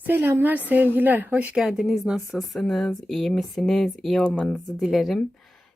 Selamlar, sevgiler. Hoş geldiniz. Nasılsınız? İyi misiniz? İyi olmanızı dilerim.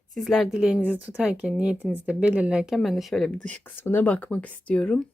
Sizler dileğinizi tutarken, niyetinizi de belirlerken ben de şöyle bir dış kısmına bakmak istiyorum.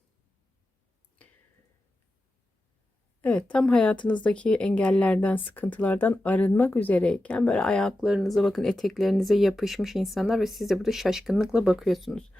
Evet, tam hayatınızdaki engellerden, sıkıntılardan arınmak üzereyken böyle ayaklarınıza bakın, eteklerinize yapışmış insanlar ve siz de burada şaşkınlıkla bakıyorsunuz.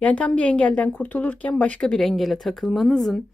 Yani tam bir engelden kurtulurken başka bir engele takılmanızın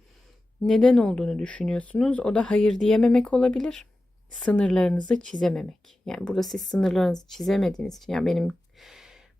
neden olduğunu düşünüyorsunuz. O da hayır diyememek olabilir. Sınırlarınızı çizememek. Yani burada siz sınırlarınızı çizemediğiniz için yani benim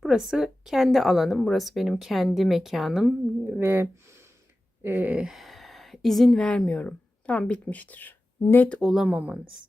burası kendi alanım, burası benim kendi mekanım ve e, izin vermiyorum. Tamam bitmiştir. Net olamamanız.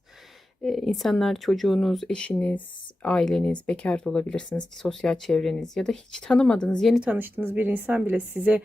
E, insanlar çocuğunuz, eşiniz, aileniz, bekar da olabilirsiniz, sosyal çevreniz ya da hiç tanımadığınız, yeni tanıştığınız bir insan bile size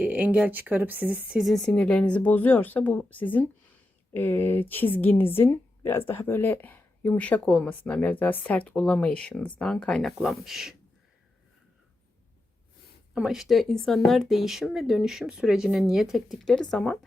engel çıkarıp sizi, sizin sinirlerinizi bozuyorsa bu sizin e, çizginizin biraz daha böyle yumuşak olmasından, biraz daha sert olamayışınızdan kaynaklanmış. Ama işte insanlar değişim ve dönüşüm sürecine niyet ettikleri zaman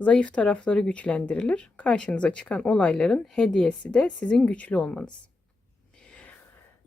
zayıf tarafları güçlendirilir. Karşınıza çıkan olayların hediyesi de sizin güçlü olmanız.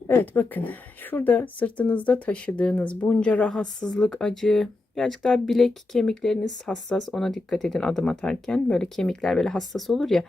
Evet bakın şurada sırtınızda taşıdığınız bunca rahatsızlık, acı, birazcık daha bilek kemikleriniz hassas ona dikkat edin adım atarken. Böyle kemikler böyle hassas olur ya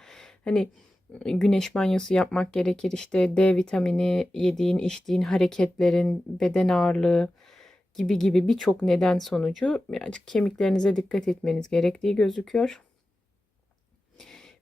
hani güneş banyosu yapmak gerekir işte D vitamini yediğin içtiğin hareketlerin beden ağırlığı gibi gibi birçok neden sonucu birazcık kemiklerinize dikkat etmeniz gerektiği gözüküyor.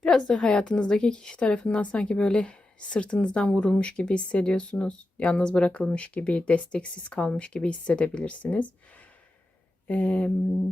Biraz da hayatınızdaki kişi tarafından sanki böyle sırtınızdan vurulmuş gibi hissediyorsunuz. Yalnız bırakılmış gibi, desteksiz kalmış gibi hissedebilirsiniz.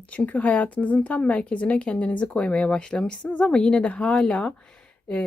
Çünkü hayatınızın tam merkezine kendinizi koymaya başlamışsınız ama yine de hala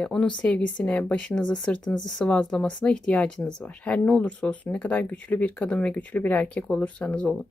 onun sevgisine, başınızı, sırtınızı sıvazlamasına ihtiyacınız var. Her ne olursa olsun, ne kadar güçlü bir kadın ve güçlü bir erkek olursanız olun.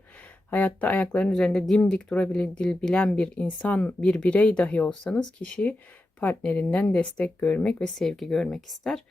Hayatta ayakların üzerinde dimdik durabilen bir insan, bir birey dahi olsanız kişi partnerinden destek görmek ve sevgi görmek ister.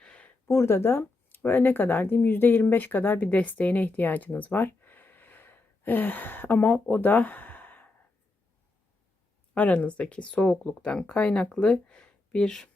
Burada da böyle ne kadar diyeyim %25 kadar bir desteğine ihtiyacınız var. Eh, ama o da aranızdaki soğukluktan kaynaklı bir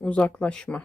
uzaklaşma.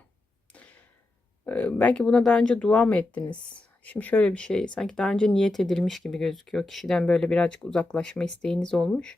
Ee, belki buna daha önce dua mı ettiniz? Şimdi şöyle bir şey sanki daha önce niyet edilmiş gibi gözüküyor. Kişiden böyle birazcık uzaklaşma isteğiniz olmuş.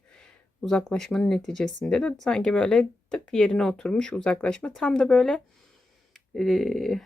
Uzaklaşmanın neticesinde de sanki böyle tık yerine oturmuş uzaklaşma. Tam da böyle e,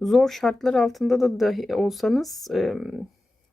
zor şartlar altında da dahi olsanız e,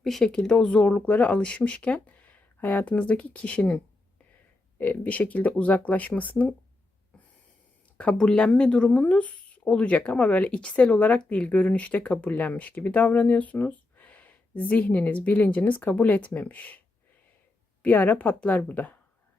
bir şekilde o zorluklara alışmışken hayatınızdaki kişinin e, bir şekilde uzaklaşmasının kabullenme durumunuz olacak ama böyle içsel olarak değil görünüşte kabullenmiş gibi davranıyorsunuz. Zihniniz, bilinciniz kabul etmemiş. Bir ara patlar bu da.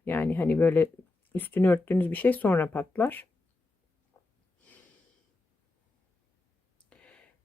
Yani hani böyle üstünü örttüğünüz bir şey sonra patlar.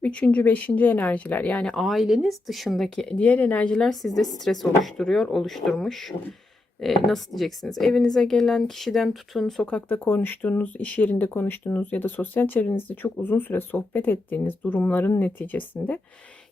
Üçüncü, beşinci enerjiler yani aileniz dışındaki diğer enerjiler sizde stres oluşturuyor, oluşturmuş. Ee, nasıl diyeceksiniz? Evinize gelen kişiden tutun, sokakta konuştuğunuz, iş yerinde konuştuğunuz ya da sosyal çevrenizde çok uzun süre sohbet ettiğiniz durumların neticesinde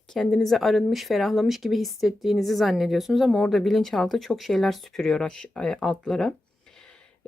kendinizi arınmış, ferahlamış gibi hissettiğinizi zannediyorsunuz ama orada bilinçaltı çok şeyler süpürüyor e, altlara.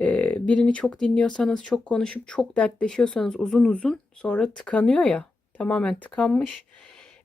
Ee, birini çok dinliyorsanız, çok konuşup çok dertleşiyorsanız uzun uzun sonra tıkanıyor ya tamamen tıkanmış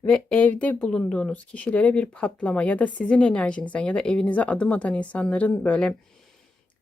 ve evde bulunduğunuz kişilere bir patlama ya da sizin enerjinizden ya da evinize adım atan insanların böyle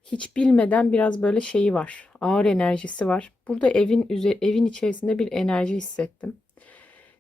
hiç bilmeden biraz böyle şeyi var. Ağır enerjisi var. Burada evin evin içerisinde bir enerji hissettim.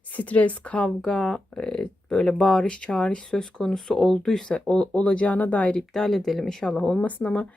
Stres, kavga, e, böyle bağırış, çağırış söz konusu olduysa olacağına dair iptal edelim inşallah olmasın ama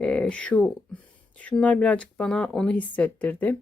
e, şu şunlar birazcık bana onu hissettirdi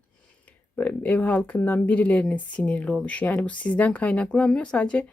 ev halkından birilerinin sinirli oluşu. Yani bu sizden kaynaklanmıyor. Sadece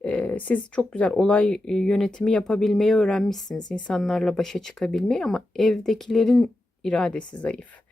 e, siz çok güzel olay e, yönetimi yapabilmeyi öğrenmişsiniz. insanlarla başa çıkabilmeyi ama evdekilerin iradesi zayıf.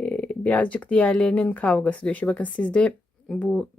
E, birazcık diğerlerinin kavgası diyor. İşte bakın sizde bu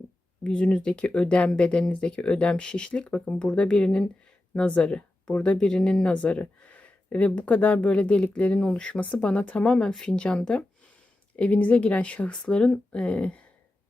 yüzünüzdeki ödem, bedeninizdeki ödem, şişlik. Bakın burada birinin nazarı. Burada birinin nazarı. Ve bu kadar böyle deliklerin oluşması bana tamamen fincanda evinize giren şahısların e,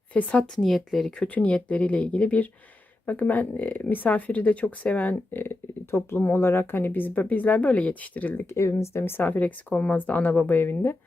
fesat niyetleri, kötü niyetleriyle ilgili bir Bakın ben e, misafiri de çok seven e, toplum olarak hani biz bizler böyle yetiştirildik. Evimizde misafir eksik olmazdı ana baba evinde.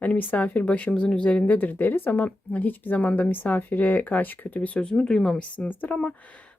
Hani misafir başımızın üzerindedir deriz ama hani hiçbir zaman da misafire karşı kötü bir sözümü duymamışsınızdır ama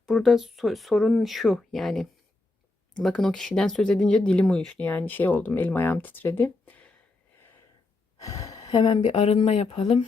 burada so- sorun şu yani bakın o kişiden söz edince dilim uyuştu yani şey oldum elim ayağım titredi. Hemen bir arınma yapalım.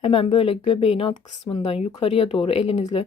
Hemen böyle göbeğin alt kısmından yukarıya doğru elinizle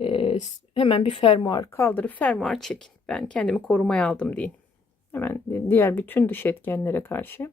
e, hemen bir fermuar kaldırıp fermuar çekin. Ben kendimi korumaya aldım deyin. Hemen diğer bütün dış etkenlere karşı.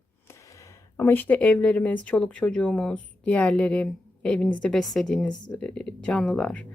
Ama işte evlerimiz, çoluk çocuğumuz, diğerleri, evinizde beslediğiniz e, canlılar.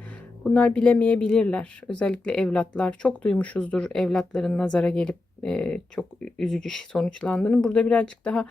Bunlar bilemeyebilirler. Özellikle evlatlar. Çok duymuşuzdur evlatların nazara gelip e, çok üzücü sonuçlandığını. Burada birazcık daha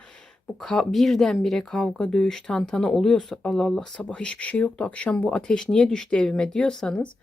bu ka- birdenbire kavga, dövüş, tantana oluyorsa Allah Allah sabah hiçbir şey yoktu. Akşam bu ateş niye düştü evime diyorsanız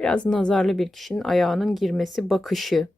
biraz nazarlı bir kişinin ayağının girmesi, bakışı,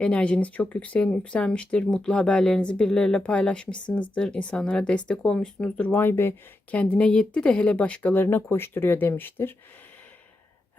enerjiniz çok yüksel, yükselmiştir. Mutlu haberlerinizi birileriyle paylaşmışsınızdır. insanlara destek olmuşsunuzdur. Vay be kendine yetti de hele başkalarına koşturuyor demiştir.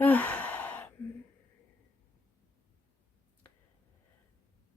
Ah.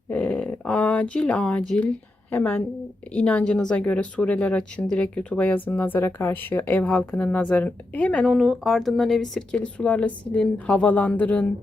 Ee, acil acil Hemen inancınıza göre sureler açın. Direkt YouTube'a yazın nazara karşı. Ev halkının nazarın. Hemen onu ardından evi sirkeli sularla silin. Havalandırın.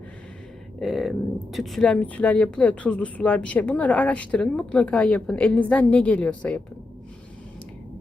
E, tütsüler mütsüler yapılıyor. Tuzlu sular bir şey. Bunları araştırın. Mutlaka yapın. Elinizden ne geliyorsa yapın.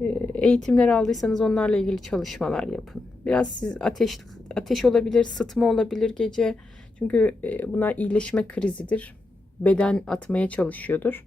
E, eğitimler aldıysanız onlarla ilgili çalışmalar yapın. Biraz siz ateş ateş olabilir, sıtma olabilir gece. Çünkü bunlar iyileşme krizidir. Beden atmaya çalışıyordur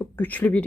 çok güçlü bir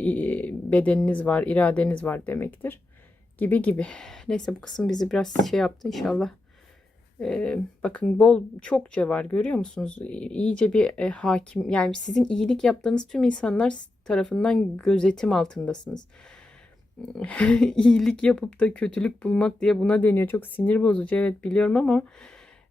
bedeniniz var, iradeniz var demektir. Gibi gibi. Neyse bu kısım bizi biraz şey yaptı inşallah. Ee, bakın bol çokça var görüyor musunuz? İyice bir e, hakim yani sizin iyilik yaptığınız tüm insanlar tarafından gözetim altındasınız. İyilik yapıp da kötülük bulmak diye buna deniyor. Çok sinir bozucu evet biliyorum ama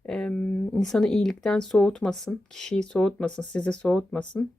e, insanı iyilikten soğutmasın, kişiyi soğutmasın, sizi soğutmasın.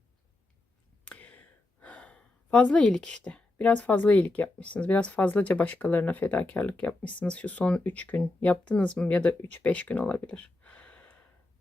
Fazla iyilik işte. Biraz fazla iyilik yapmışsınız. Biraz fazlaca başkalarına fedakarlık yapmışsınız. Şu son 3 gün yaptınız mı ya da 3-5 gün olabilir.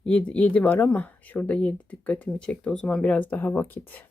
7, 7 var ama şurada 7 dikkatimi çekti. O zaman biraz daha vakit.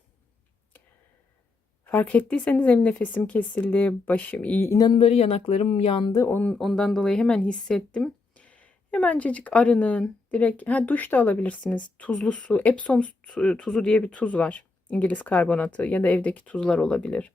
Fark ettiyseniz hem nefesim kesildi, başım, inanın böyle yanaklarım yandı. ondan dolayı hemen hissettim. Hemencecik arının, direkt ha duş da alabilirsiniz. Tuzlu su, Epsom tuzu diye bir tuz var. İngiliz karbonatı ya da evdeki tuzlar olabilir.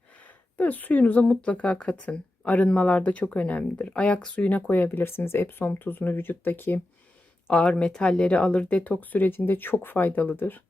Böyle suyunuza mutlaka katın. Arınmalarda çok önemlidir. Ayak suyuna koyabilirsiniz Epsom tuzunu vücuttaki ağır metalleri alır. Detoks sürecinde çok faydalıdır.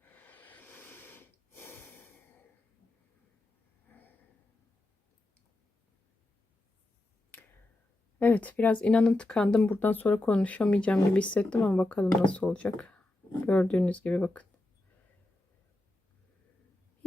Evet biraz inanın tıkandım. Buradan sonra konuşamayacağım gibi hissettim ama bakalım nasıl olacak. Gördüğünüz gibi bakın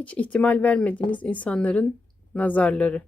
hiç ihtimal vermediğiniz insanların nazarları.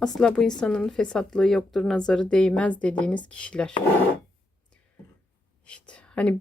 Asla bu insanın fesatlığı yoktur, nazarı değmez dediğiniz kişiler. İşte hani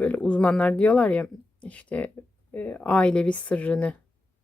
böyle uzmanlar diyorlar ya işte e, ailevi sırrını,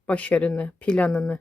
başarını, planını,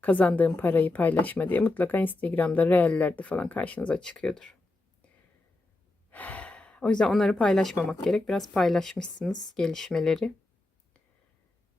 kazandığın parayı paylaşma diye mutlaka Instagram'da, reellerde falan karşınıza çıkıyordur. O yüzden onları paylaşmamak gerek. Biraz paylaşmışsınız gelişmeleri.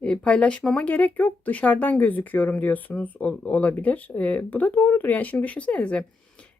E, paylaşmama gerek yok. Dışarıdan gözüküyorum diyorsunuz olabilir. E, bu da doğrudur. Yani şimdi düşünsenize.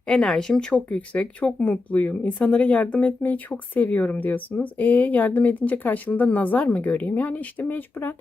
Enerjim çok yüksek, çok mutluyum. İnsanlara yardım etmeyi çok seviyorum diyorsunuz. E yardım edince karşılığında nazar mı göreyim? Yani işte mecburen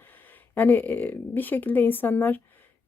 yani e, bir şekilde insanlar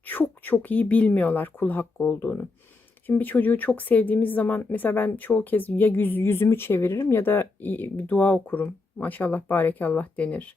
çok çok iyi bilmiyorlar kul hakkı olduğunu. Şimdi bir çocuğu çok sevdiğimiz zaman mesela ben çoğu kez ya yüz, yüzümü çeviririm ya da bir dua okurum. Maşallah barekallah denir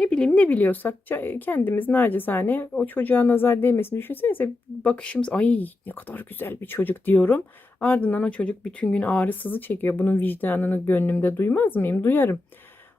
ne bileyim ne biliyorsak kendimiz nacizane o çocuğa nazar değmesini düşünsenize bakışımız ay ne kadar güzel bir çocuk diyorum. Ardından o çocuk bütün gün ağrısızı çekiyor. Bunun vicdanını gönlümde duymaz mıyım? Duyarım.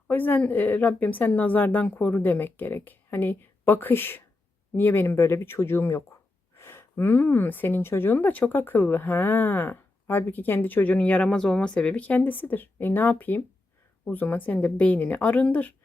O yüzden e, Rabbim sen nazardan koru demek gerek. Hani bakış niye benim böyle bir çocuğum yok? Hmm, senin çocuğun da çok akıllı. Ha. Halbuki kendi çocuğunun yaramaz olma sebebi kendisidir. E ne yapayım? O zaman sen de beynini arındır.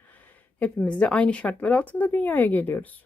Hepimiz de aynı şartlar altında dünyaya geliyoruz.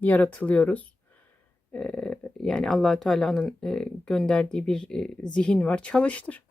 Yaratılıyoruz. Ee, yani allah Teala'nın e, gönderdiği bir e, zihin var. Çalıştır.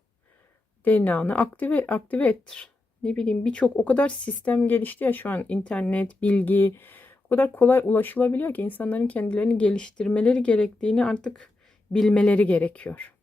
DNA'nı aktive aktive ettir. Ne bileyim birçok o kadar sistem gelişti ya şu an internet, bilgi o kadar kolay ulaşılabiliyor ki insanların kendilerini geliştirmeleri gerektiğini artık bilmeleri gerekiyor.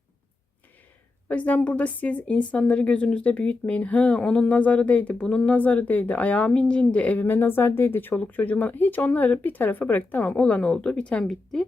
O yüzden burada siz insanları gözünüzde büyütmeyin. Ha onun nazarı değdi, bunun nazarı değdi, ayağım incindi, evime nazar değdi, çoluk çocuğuma. Hiç onları bir tarafa bırak. Tamam olan oldu, biten bitti.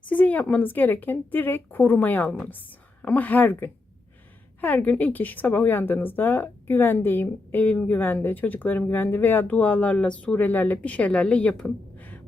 Sizin yapmanız gereken direkt korumaya almanız. Ama her gün. Her gün ilk iş sabah uyandığınızda güvendeyim, evim güvende, çocuklarım güvende veya dualarla, surelerle bir şeylerle yapın.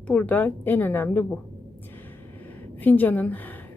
Burada en önemli bu. Fincanın,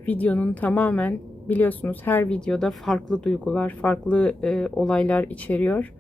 videonun tamamen biliyorsunuz her videoda farklı duygular, farklı e, olaylar içeriyor.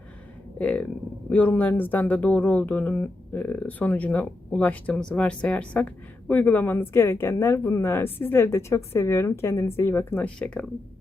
E, yorumlarınızdan da doğru olduğunun e, sonucuna ulaştığımızı varsayarsak uygulamanız gerekenler bunlar. Sizleri de çok seviyorum. Kendinize iyi bakın. Hoşçakalın.